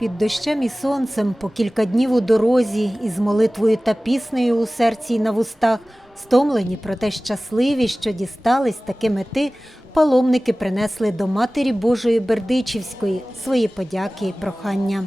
Під дощем і сонцем по кілька днів у дорозі із молитвою та піснею у серці й на вустах, стомлені, проте щасливі, що дістались таки мети, паломники принесли до Матері Божої Бердичівської свої подяки і прохання.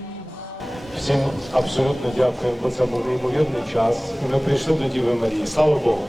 Всім абсолютно дякуємо, бо це був неймовірний час. Ми прийшли до Діви Марії. Слава Богу!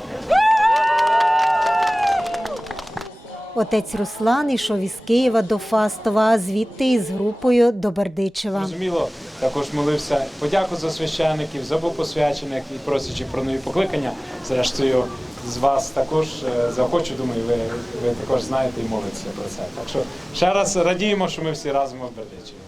Отець Руслан ішов із Києва до Фастова, а звідти із групою до Бердичева. Зрозуміло, також молився подяку за священників, за богопосвячених і просячи про нові покликання. Зрештою, з вас також е, захочу, думаю, ви, ви також знаєте і молитеся про це. Так що ще раз радіємо, що ми всі разом в Бердичеві.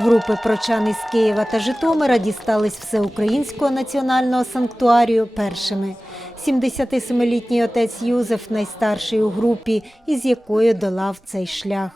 Групи прочан із Києва та Житомира дістались Всеукраїнського національного санктуарію першими. 77-літній отець Юзеф найстарший у групі, із якою долав цей шлях.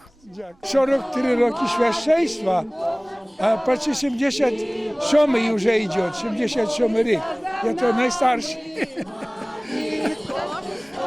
43 роки священства, а почти 77 вже йде, 77 рік. Я то найстарший.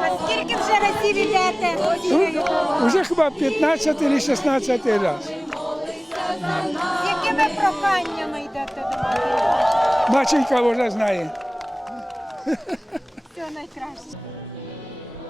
А скільки вже разів йдете? Уже хіба 15 чи 16 раз. З якими проханнями йдете до Матері? Баченька вже знає. Все найкраще.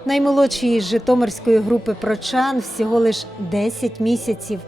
Наймолодший із Житомирської групи прочан всього лиш 10 місяців.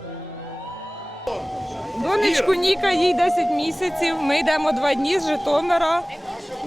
Донечку Ніка, їй 10 місяців. Ми йдемо два дні з Житомира.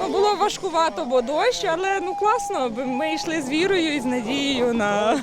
Ну, було важкувато, бо дощ, але ну класно. Ми йшли з вірою і з надією на,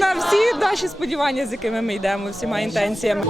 на всі наші сподівання, з якими ми йдемо, всіма інтенціями.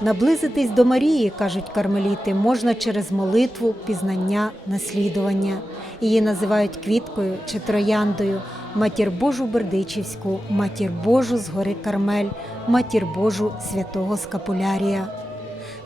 Наблизитись до Марії, кажуть кармеліти, можна через молитву, пізнання, наслідування. Її називають квіткою чи трояндою, матір Божу Бердичівську, матір Божу з гори Кармель, матір Божу святого Скапулярія.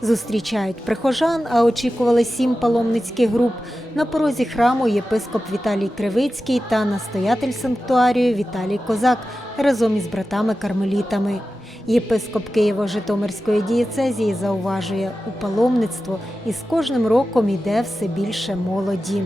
Зустрічають прихожан, а очікували сім паломницьких груп. На порозі храму єпископ Віталій Кривицький та настоятель санктуарію Віталій Козак разом із братами-кармелітами. Єпископ Києво-Житомирської дієцезії зауважує, у паломництво із кожним роком йде все більше молоді.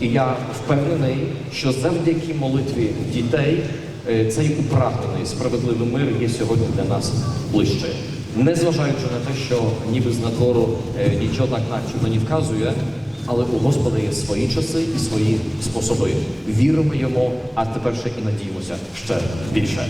І я впевнений, що завдяки молитві дітей е, цей упрагнений справедливий мир є сьогодні для нас ближче. Незважаючи на те, що ніби з надвору е, нічого так начебто не вказує, але у Господа є свої часи і свої способи. Віримо йому, а тепер ще і надіємося ще більше.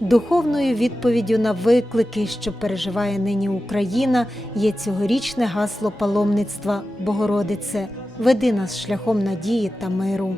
Духовною відповіддю на виклики, що переживає нині Україна, є цьогорічне гасло паломництва Богородице. Веди нас шляхом надії та миру.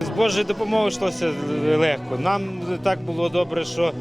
З Божою допомогою йшлося легко. Нам так було добре, що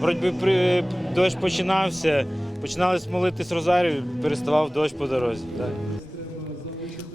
вроді при дощ починався, починали молитись розарію, переставав дощ по дорозі. Так.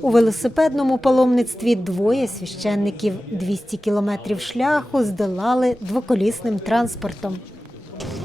У велосипедному паломництві двоє священників 200 кілометрів шляху здолали двоколісним транспортом.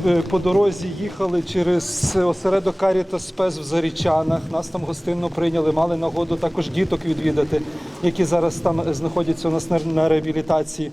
Е, По дорозі їхали через осередок Карітас Спес в Зарічанах. Нас там гостинно прийняли, мали нагоду також діток відвідати, які зараз там знаходяться у нас на- реабілітації.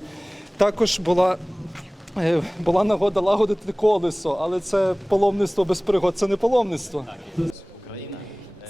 Також була, е, була нагода лагодити колесо, але це паломництво без пригод, це не паломництво.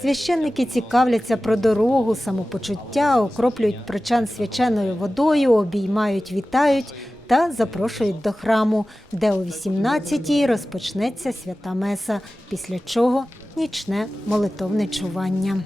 Священники цікавляться про дорогу, самопочуття, окроплюють прочан свяченою водою, обіймають, вітають та запрошують до храму, де о 18-й розпочнеться свята меса, після чого нічне молитовне чування.